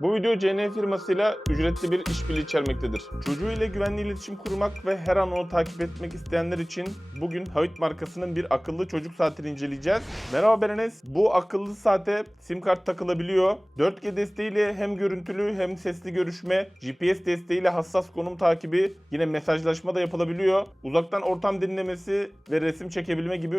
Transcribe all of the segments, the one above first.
Bu video CN firmasıyla ücretli bir işbirliği içermektedir. Çocuğu ile güvenli iletişim kurmak ve her an onu takip etmek isteyenler için bugün Havit markasının bir akıllı çocuk saatini inceleyeceğiz. Merhaba Berenes. Bu akıllı saate sim kart takılabiliyor. 4G desteğiyle hem görüntülü hem sesli görüşme, GPS desteğiyle hassas konum takibi, yine mesajlaşma da yapılabiliyor. Uzaktan ortam dinlemesi ve resim çekebilme gibi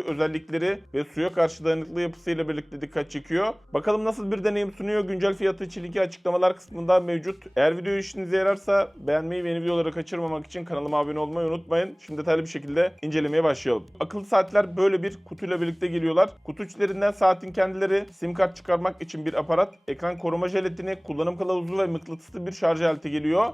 özellikleri ve suya karşı dayanıklı yapısıyla birlikte dikkat çekiyor. Bakalım nasıl bir deneyim sunuyor? Güncel fiyatı için linki açıklamalar kısmında mevcut. Eğer video işinize yararsa beğenmeyi ve yeni videoları kaçırmamak için kanalıma abone olmayı unutmayın. Şimdi detaylı bir şekilde incelemeye başlayalım. Akıllı saatler böyle bir kutuyla birlikte geliyorlar. Kutu içlerinden saatin kendileri, sim kart çıkarmak için bir aparat, ekran koruma jelatini, kullanım kılavuzu ve mıknatıslı bir şarj aleti geliyor.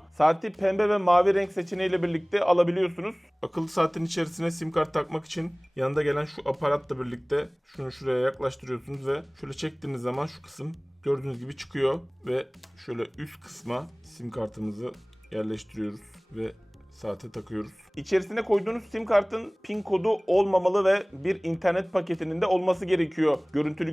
Saati pembe ve mavi renk seçeneğiyle birlikte alabiliyorsunuz. Akıllı saatin içerisine sim kart takmak için yanında gelen şu aparatla birlikte şunu şuraya yaklaştırıyorsunuz ve şöyle çektiğiniz zaman şu kısım gördüğünüz gibi çıkıyor ve şöyle üst kısma sim kartımızı yerleştiriyoruz ve saate takıyoruz. İçerisine koyduğunuz sim kartın pin kodu olmamalı ve bir internet paketinin de olması gerekiyor görüntülü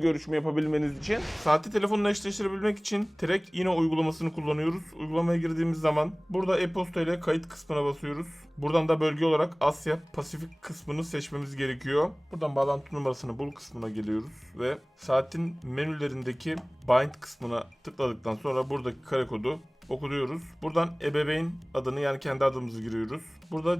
görüşme yapabilmeniz için. Saati telefonla eşleştirebilmek için Trek yine uygulamasını kullanıyoruz. Uygulamaya girdiğimiz zaman burada e-posta ile kayıt kısmına basıyoruz. Buradan da bölge olarak Asya Pasifik kısmını seçmemiz gerekiyor. Buradan bağlantı numarasını bul kısmına geliyoruz ve saatin menülerindeki bind kısmına tıkladıktan sonra buradaki kare kodu okutuyoruz. Buradan ebeveyn adını yani kendi adımızı giriyoruz. Burada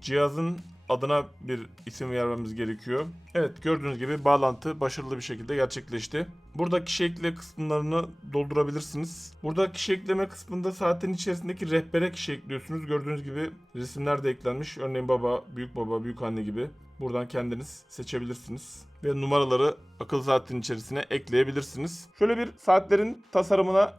cihazın adına bir isim vermemiz gerekiyor. Evet gördüğünüz gibi bağlantı başarılı bir şekilde gerçekleşti. Burada kişi ekle kısımlarını doldurabilirsiniz. Burada kişi ekleme kısmında saatin içerisindeki rehbere kişi ekliyorsunuz. Gördüğünüz gibi resimler de eklenmiş. Örneğin baba, büyük baba, büyük anne gibi. Buradan kendiniz seçebilirsiniz. Ve numaraları akıl saatin içerisine ekleyebilirsiniz. Şöyle bir saatlerin tasarımına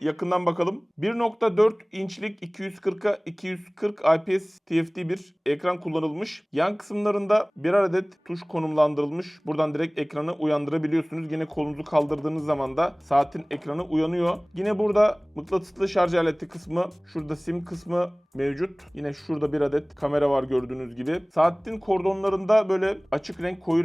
yakından bakalım. 1.4 inçlik 240'a 240 IPS TFT bir ekran kullanılmış. Yan kısımlarında birer adet tuş konumlandırılmış. Buradan direkt ekranı uyandırabiliyorsunuz. Yine kolunuzu kaldırdığınız zaman da saatin ekranı uyanıyor. Yine burada mıknatıslı şarj aleti kısmı, şurada sim kısmı mevcut. Yine şurada bir adet kamera var gördüğünüz gibi. Saatin kordonlarında böyle açık renk, koyu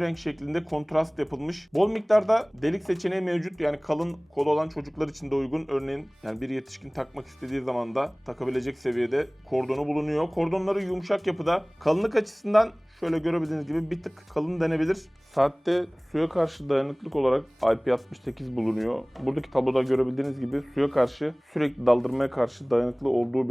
renk şeklinde kontrast yapılmış. Bol miktarda delik seçeneği mevcut. Yani kalın kolu olan çocuklar için de uygun. Örneğin yani bir yetişkin takmak istediği zaman da takabilecek seviyede kordonu bulunuyor. Kordonları yumuşak yapıda. Kalınlık açısından şöyle görebildiğiniz gibi bir tık kalın denebilir. Saatte suya karşı dayanıklık olarak IP68 bulunuyor. Buradaki tabloda görebildiğiniz gibi suya karşı sürekli daldırmaya karşı dayanıklı olduğu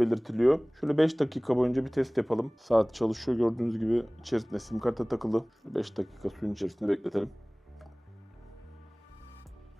belirtiliyor. Şöyle 5 dakika boyunca bir test yapalım. Saat çalışıyor gördüğünüz gibi içerisinde sim karta takılı. 5 dakika suyun içerisinde bekletelim.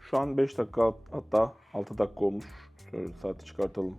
Şu an 5 dakika hatta 6 dakika olmuş. Şöyle saati çıkartalım.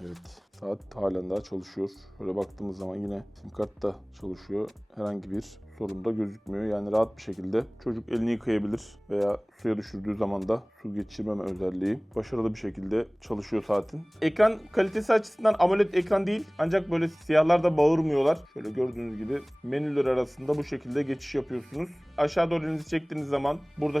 Evet saat halen daha çalışıyor. Şöyle baktığımız zaman yine sim kart da çalışıyor. Herhangi bir sorun da gözükmüyor. Yani rahat bir şekilde çocuk elini yıkayabilir veya suya düşürdüğü zaman da su geçirmeme özelliği başarılı bir şekilde çalışıyor saatin. Ekran kalitesi açısından AMOLED ekran değil ancak böyle siyahlar da bağırmıyorlar. Şöyle gördüğünüz gibi menüler arasında bu şekilde geçiş yapıyorsunuz. Aşağı doğru elinizi çektiğiniz zaman burada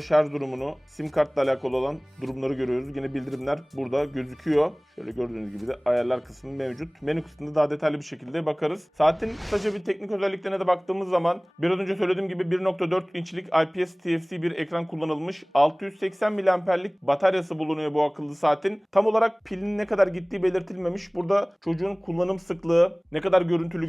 şarj durumunu, sim kartla alakalı olan durumları görüyoruz. Yine bildirimler burada gözüküyor. Şöyle gördüğünüz gibi de ayarlar kısmı mevcut. Menü kısmında daha detaylı bir şekilde bakarız. Saatin kısaca bir teknik özelliklerine de baktığımız zaman biraz önce söylediğim gibi 1.4 inçlik IPS TFT bir ekran kullanılmış. 680 miliamperlik bataryası bulunuyor bu akıllı saatin. Tam olarak pilin ne kadar gittiği belirtilmemiş. Burada çocuğun kullanım sıklığı, ne kadar görüntülü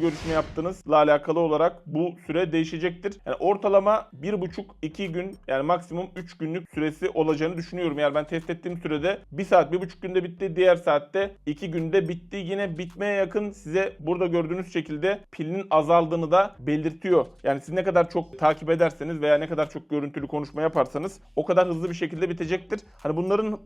görüşme yaptığınızla alakalı olarak bu süre değişecektir. Yani ortalama 1,5-2 gün yani maksimum 3 günlük süresi olacağını düşünüyorum. Yani ben test ettiğim sürede 1 saat 1,5 günde bitti. Diğer saatte 2 günde bitti. Yine bitmeye yakın size burada gördüğünüz şekilde pilinin azaldığını da belirtiyor. Yani siz ne kadar çok takip ederseniz veya ne kadar çok görüntülü konuşma yaparsanız o kadar hızlı bir şekilde bitecektir. Hani bunların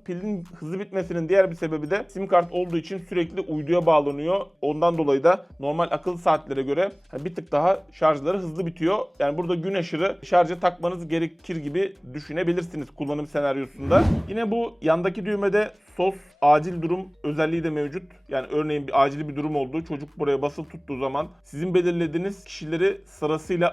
pilin hızlı bitmesinin diğer bir sebebi de sim kart olduğu için sürekli uyduya bağlanıyor. Ondan dolayı da normal akıllı saatlere göre hani bir tık daha şarjları hızlı bitiyor. Yani burada gün aşırı şarja takmanız gerekir gibi düşünebilirsiniz kullanım senaryosunda. Yine bu yandaki düğmede SOS acil durum özelliği de mevcut. Yani örneğin bir acil bir durum oldu. Çocuk buraya basılı tuttuğu zaman sizin belirlediğiniz kişileri sırasıyla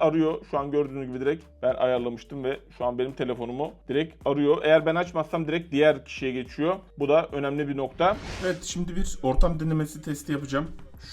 arıyor. Şu an gördüğünüz gibi direkt ben ayarlamıştım ve şu an benim telefonumu direkt arıyor. Eğer ben açmazsam direkt diğer kişiye geçiyor. Bu da önemli bir nokta. Evet şimdi bir ortam denemesi testi yapacağım.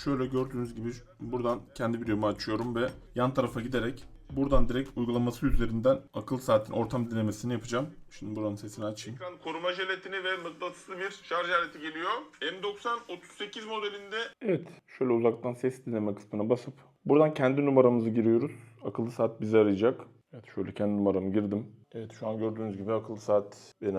Şöyle gördüğünüz gibi buradan kendi videomu açıyorum ve yan tarafa giderek Buradan direkt uygulaması üzerinden akıl saatin ortam dinlemesini yapacağım. Şimdi buranın sesini açayım. Ekran koruma jelatini ve mıknatıslı bir şarj aleti geliyor. M90 38 modelinde. Evet, şöyle uzaktan ses dinleme kısmına basıp buradan kendi numaramızı giriyoruz. Akıllı saat bizi arayacak. Evet, şöyle kendi numaramı girdim. Evet, şu an gördüğünüz gibi akıllı saat beni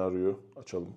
arıyor. Açalım.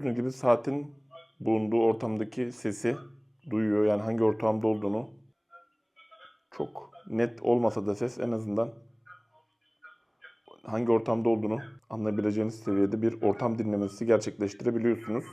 Gördüğünüz gibi saatin bulunduğu ortamdaki sesi duyuyor. Yani hangi ortamda olduğunu çok net olmasa da ses en azından hangi ortamda olduğunu anlayabileceğiniz seviyede bir ortam dinlemesi gerçekleştirebiliyorsunuz.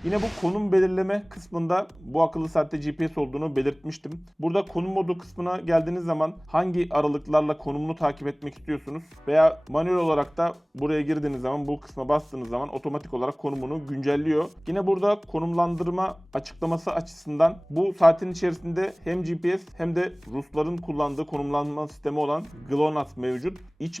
Yine bu konum belirleme kısmında bu akıllı saatte GPS olduğunu belirtmiştim. Burada konum modu kısmına geldiğiniz zaman hangi aralıklarla konumunu takip etmek istiyorsunuz veya manuel olarak da buraya girdiğiniz zaman bu kısma bastığınız zaman otomatik olarak konumunu güncelliyor. Yine burada konumlandırma açıklaması açısından bu saatin içerisinde hem GPS hem de Rusların kullandığı konumlanma sistemi olan GLONASS mevcut. İç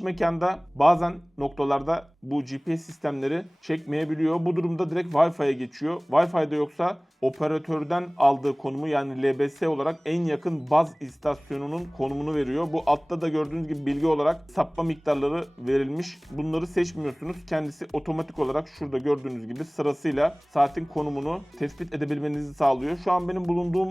mekanda bazen noktalarda bu GPS sistemleri çekmeyebiliyor. Bu durumda direkt Wi-Fi'ye geçiyor. Wi-Fi'de yoksa operatörden aldığı konumu yani LBS olarak en yakın baz istasyonunun konumunu veriyor. Bu altta da gördüğünüz gibi bilgi olarak sapma miktarları verilmiş. Bunları seçmiyorsunuz. Kendisi otomatik olarak şurada gördüğünüz gibi sırasıyla saatin konumunu tespit edebilmenizi sağlıyor. Şu an benim bulunduğum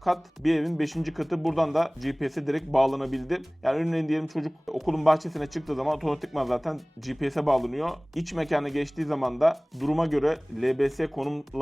kat bir evin 5. katı. Buradan da GPS'e direkt bağlanabildi. Yani örneğin diyelim çocuk okulun bahçesine çıktığı zaman otomatikman zaten GPS'e bağlanıyor. İç mekana geçtiği zaman da duruma göre LBS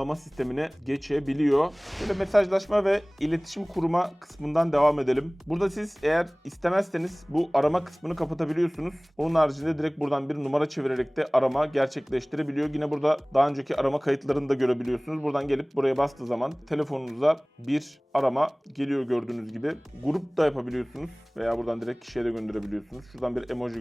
konumlama sistemine geçebiliyor. Böyle mesajlaşma ve iletişim kurma kısmından devam edelim. Burada siz eğer istemezseniz bu arama kısmını kapatabiliyorsunuz. Onun haricinde direkt buradan bir numara çevirerek de arama gerçekleştirebiliyor. Yine burada daha önceki arama kayıtlarını da görebiliyorsunuz. Buradan gelip buraya bastığı zaman telefonunuza bir arama geliyor gördüğünüz gibi. Grup da yapabiliyorsunuz veya buradan direkt kişiye de gönderebiliyorsunuz. Şuradan bir emoji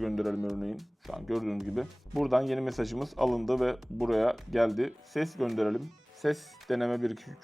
gönderelim örneğin. Şu an gördüğünüz gibi. Buradan yeni mesajımız alındı ve buraya geldi. Ses gönderelim. Ses deneme 1 2 3.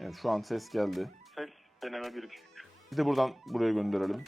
Evet şu an ses geldi. Ses deneme 1 2 Bir de buradan buraya gönderelim.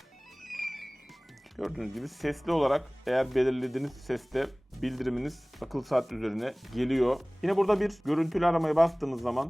Gördüğünüz gibi sesli olarak eğer belirlediğiniz seste bildiriminiz akıl saat üzerine geliyor. Yine burada bir görüntülü aramaya bastığımız zaman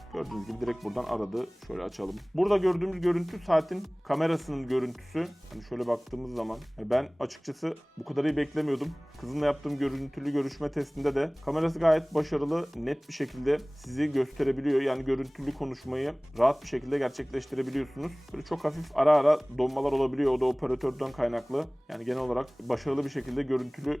Gördüğünüz gibi direkt buradan aradı. Şöyle açalım. Burada gördüğümüz görüntü saatin kamerasının görüntüsü. Hani şöyle baktığımız zaman e, ben açıkçası bu kadar iyi beklemiyordum. Kızımla yaptığım görüntülü görüşme testinde de kamerası gayet başarılı, net bir şekilde sizi gösterebiliyor. Yani görüntülü konuşmayı rahat bir şekilde gerçekleştirebiliyorsunuz. Böyle çok hafif ara ara donmalar olabiliyor. O da operatörden kaynaklı. Yani genel olarak başarılı bir şekilde görüntülü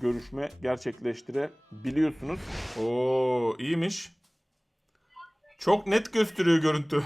görüşme gerçekleştirebiliyorsunuz. Oo iyiymiş. Çok net gösteriyor görüntü.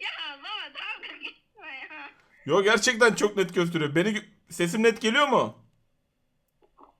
Ya baba dalga geçme ya. Yo gerçekten çok net gösteriyor. Beni gö- sesim net geliyor mu?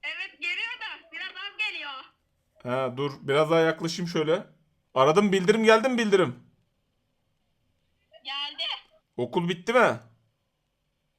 Evet geliyor da biraz az geliyor. Ha dur biraz daha yaklaşayım şöyle. Aradım bildirim geldi mi bildirim? Geldi. Okul bitti mi?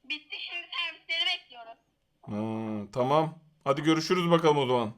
Bitti şimdi servisleri bekliyoruz. Ha, tamam. Hadi görüşürüz bakalım o zaman.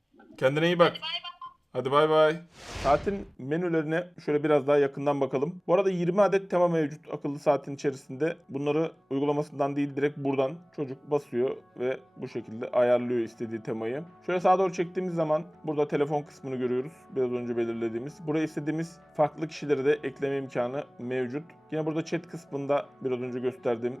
Kendine iyi bak. Bay bay. Hadi bay bay. Saatin menülerine şöyle biraz daha yakından bakalım. Bu arada 20 adet tema mevcut akıllı saatin içerisinde. Bunları uygulamasından değil direkt buradan çocuk basıyor ve bu şekilde ayarlıyor istediği temayı. Şöyle sağa doğru çektiğimiz zaman burada telefon kısmını görüyoruz. Biraz önce belirlediğimiz. Buraya istediğimiz farklı kişileri de ekleme imkanı mevcut. Yine burada chat kısmında biraz önce gösterdiğim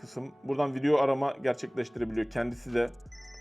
kısım. Buradan video arama gerçekleştirebiliyor. Kendisi de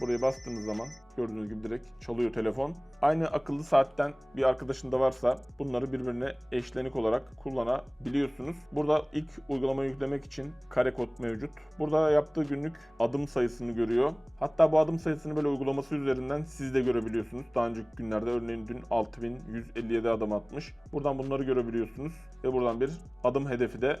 Buraya bastığınız zaman gördüğünüz gibi direkt çalıyor telefon. Aynı akıllı saatten bir arkadaşında varsa bunları birbirine eşlenik olarak kullanabiliyorsunuz. Burada ilk uygulamayı yüklemek için kare kod mevcut. Burada yaptığı günlük adım sayısını görüyor. Hatta bu adım sayısını böyle uygulaması üzerinden siz de görebiliyorsunuz. Daha önceki günlerde örneğin dün 6157 adım atmış. Buradan bunları görebiliyorsunuz. Ve buradan bir adım hedefi de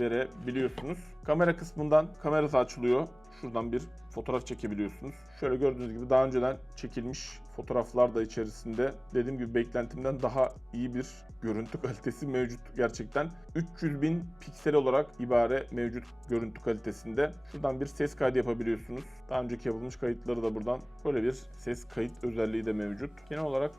verebiliyorsunuz. Kamera kısmından kamerası açılıyor. Şuradan bir fotoğraf çekebiliyorsunuz. Şöyle gördüğünüz gibi daha önceden çekilmiş fotoğraflar da içerisinde dediğim gibi beklentimden daha iyi bir görüntü kalitesi mevcut gerçekten. 300 bin piksel olarak ibare mevcut görüntü kalitesinde. Şuradan bir ses kaydı yapabiliyorsunuz. Daha önceki yapılmış kayıtları da buradan böyle bir ses kayıt özelliği de mevcut. Genel olarak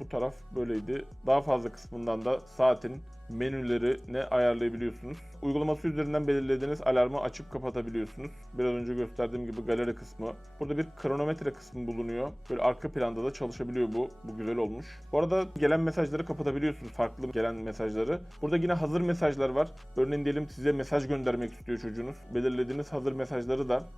bu taraf böyleydi. Daha fazla kısmından da saatin menüleri ne ayarlayabiliyorsunuz. Uygulaması üzerinden belirlediğiniz alarmı açıp kapatabiliyorsunuz. Biraz önce gösterdiğim gibi galeri kısmı. Burada bir kronometre kısmı bulunuyor. Böyle arka planda da çalışabiliyor bu. Bu güzel olmuş. Bu arada gelen mesajları kapatabiliyorsunuz. Farklı gelen mesajları. Burada yine hazır mesajlar var. Örneğin diyelim size mesaj göndermek istiyor çocuğunuz. Belirlediğiniz hazır mesajları da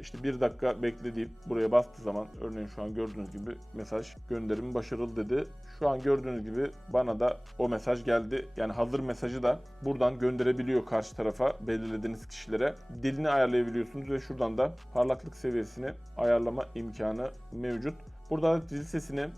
işte bir dakika bekle deyip buraya bastığı zaman örneğin şu an gördüğünüz gibi mesaj gönderimi başarılı dedi. Şu an gördüğünüz gibi bana da o mesaj geldi. Yani hazır mesajı da buradan gönderebiliyor karşı tarafa belirlediğiniz kişilere. Dilini ayarlayabiliyorsunuz ve şuradan da parlaklık seviyesini ayarlama imkanı mevcut. Burada dil sesini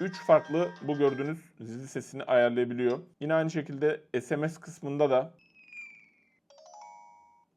Üç farklı bu gördüğünüz zil sesini ayarlayabiliyor. Yine aynı şekilde SMS kısmında da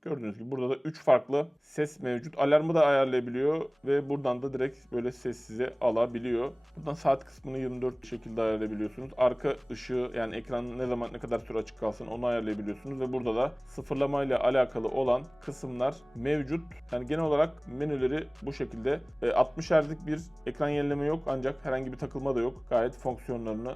Gördüğünüz gibi burada da 3 farklı ses mevcut. Alarmı da ayarlayabiliyor ve buradan da direkt böyle sessize alabiliyor. Buradan saat kısmını 24 şekilde ayarlayabiliyorsunuz. Arka ışığı yani ekran ne zaman ne kadar süre açık kalsın onu ayarlayabiliyorsunuz ve burada da sıfırlama ile alakalı olan kısımlar mevcut. Yani genel olarak menüleri bu şekilde. E, 60 Hz'lik bir ekran yenileme yok ancak herhangi bir takılma da yok. Gayet fonksiyonlarını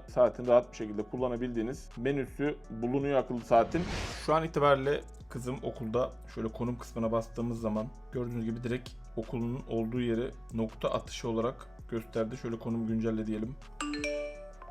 saatin rahat bir şekilde kullanabildiğiniz menüsü bulunuyor akıllı saatin. Şu an itibariyle kızım okulda şöyle konum kısmına bastığımız zaman gördüğünüz gibi direkt okulun olduğu yeri nokta atışı olarak gösterdi. Şöyle konum güncelle diyelim.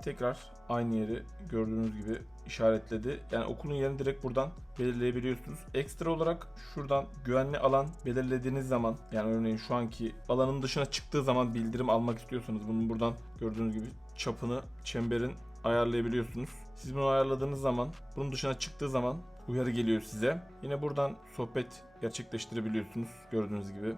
Tekrar aynı yeri gördüğünüz gibi işaretledi. Yani okulun yerini direkt buradan belirleyebiliyorsunuz. Ekstra olarak şuradan güvenli alan belirlediğiniz zaman yani örneğin şu anki alanın dışına çıktığı zaman bildirim almak istiyorsanız bunun buradan gördüğünüz gibi çapını, çemberin ayarlayabiliyorsunuz. Siz bunu ayarladığınız zaman bunun dışına çıktığı zaman uyarı geliyor size. Yine buradan sohbet gerçekleştirebiliyorsunuz gördüğünüz gibi.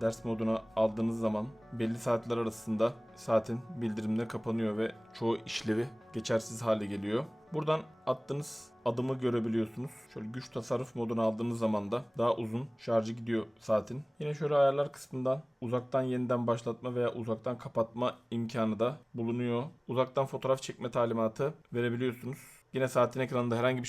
Ders moduna aldığınız zaman belli saatler arasında saatin bildirimleri kapanıyor ve çoğu işlevi geçersiz hale geliyor. Buradan attığınız adımı görebiliyorsunuz. Şöyle güç tasarruf moduna aldığınız zaman da daha uzun şarjı gidiyor saatin. Yine şöyle ayarlar kısmından uzaktan yeniden başlatma veya uzaktan kapatma imkanı da bulunuyor. Uzaktan fotoğraf çekme talimatı verebiliyorsunuz. Yine saatin ekranında herhangi bir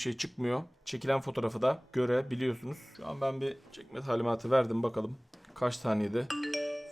şey çıkmıyor. Çekilen fotoğrafı da görebiliyorsunuz. Şu an ben bir çekme talimatı verdim bakalım. Kaç saniyede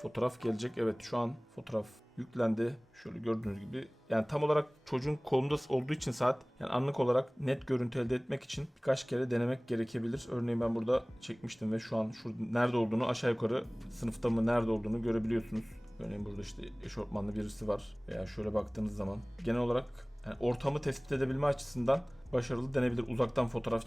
fotoğraf gelecek. Evet şu an fotoğraf yüklendi. Şöyle gördüğünüz gibi. Yani tam olarak çocuğun kolunda olduğu için saat yani anlık olarak net görüntü elde etmek için birkaç kere denemek gerekebilir. Örneğin ben burada çekmiştim ve şu an şurada nerede olduğunu aşağı yukarı sınıfta mı nerede olduğunu görebiliyorsunuz. Örneğin burada işte eşofmanlı birisi var veya şöyle baktığınız zaman genel olarak yani ortamı tespit edebilme açısından başarılı denebilir uzaktan fotoğraf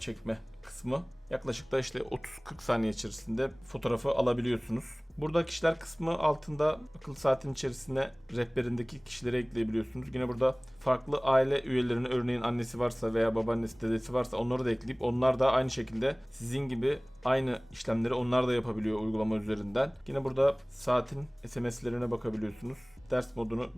çekme kısmı. Yaklaşık da işte 30-40 saniye içerisinde fotoğrafı alabiliyorsunuz. Burada kişiler kısmı altında akıllı saatin içerisine rehberindeki kişileri ekleyebiliyorsunuz. Yine burada farklı aile üyelerinin örneğin annesi varsa veya babaannesi dedesi varsa onları da ekleyip onlar da aynı şekilde sizin gibi aynı işlemleri onlar da yapabiliyor uygulama üzerinden. Yine burada saatin SMS'lerine bakabiliyorsunuz ders modunu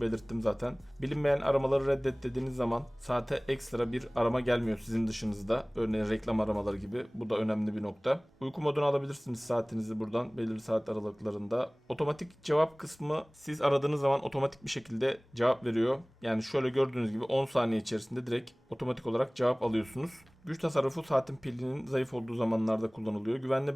belirttim zaten. Bilinmeyen aramaları reddet dediğiniz zaman saate ekstra bir arama gelmiyor sizin dışınızda. Örneğin reklam aramaları gibi. Bu da önemli bir nokta. Uyku modunu alabilirsiniz saatinizi buradan belirli saat aralıklarında. Otomatik cevap kısmı siz aradığınız zaman otomatik bir şekilde cevap veriyor. Yani şöyle gördüğünüz gibi 10 saniye içerisinde direkt otomatik olarak cevap alıyorsunuz. Güç tasarrufu saatin pilinin zayıf olduğu zamanlarda kullanılıyor. Güvenli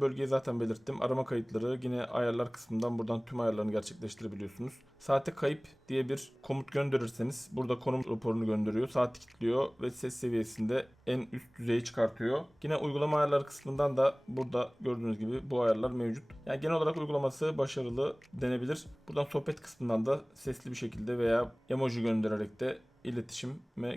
bölgeyi zaten belirttim. Arama kayıtları yine ayarlar kısmından buradan tüm ayarlarını gerçekleştirebiliyorsunuz. Saate kayıp diye bir komut gönderirseniz burada konum raporunu gönderiyor. Saati kilitliyor ve ses seviyesinde en üst düzeyi çıkartıyor. Yine uygulama ayarları kısmından da burada gördüğünüz gibi bu ayarlar mevcut. Yani genel olarak uygulaması başarılı denebilir. Buradan sohbet kısmından da sesli bir şekilde veya emoji göndererek de iletişime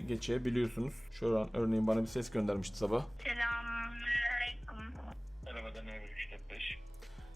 geçebiliyorsunuz. Şu an örneğin bana bir ses göndermişti sabah. Selamünaleyküm. 345.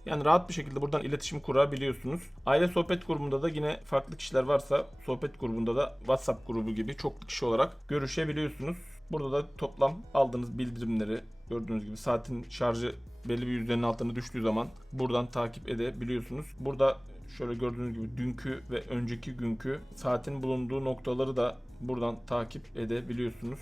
Yani rahat bir şekilde buradan iletişim kurabiliyorsunuz. Aile sohbet grubunda da yine farklı kişiler varsa sohbet grubunda da WhatsApp grubu gibi çok kişi olarak görüşebiliyorsunuz. Burada da toplam aldığınız bildirimleri gördüğünüz gibi saatin şarjı belli bir yüzdenin altına düştüğü zaman buradan takip edebiliyorsunuz. Burada şöyle gördüğünüz gibi dünkü ve önceki günkü saatin bulunduğu noktaları da buradan takip edebiliyorsunuz.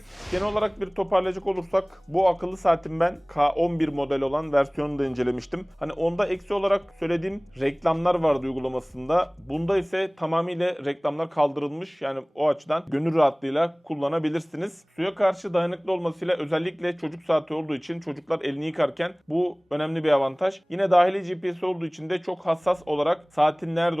Genel olarak bir toparlayacak olursak bu akıllı saatin ben K11 model olan versiyonunu da incelemiştim. Hani onda eksi olarak söylediğim reklamlar vardı uygulamasında. Bunda ise tamamıyla reklamlar kaldırılmış. Yani o açıdan gönül rahatlığıyla kullanabilirsiniz. Suya karşı dayanıklı olmasıyla özellikle çocuk saati olduğu için çocuklar elini yıkarken bu önemli bir avantaj. Yine dahili GPS olduğu için de çok hassas olarak saatin nerede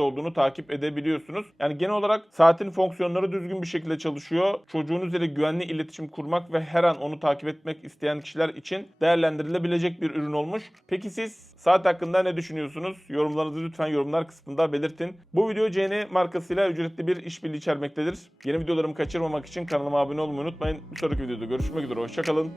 olduğunu takip edebiliyorsunuz. Yani genel olarak saatin fonksiyonları düzgün bir şekilde çalışıyor. Çocuğunuz ile güvenli iletişim kurmak ve her an onu takip etmek isteyen kişiler için değerlendirilebilecek bir ürün olmuş. Peki siz saat hakkında ne düşünüyorsunuz? Yorumlarınızı lütfen yorumlar kısmında belirtin. Bu video CN markasıyla ücretli bir işbirliği içermektedir. Yeni videolarımı kaçırmamak için kanalıma abone olmayı unutmayın. Bir sonraki videoda görüşmek üzere. Hoşçakalın.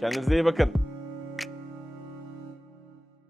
Kendinize iyi bakın.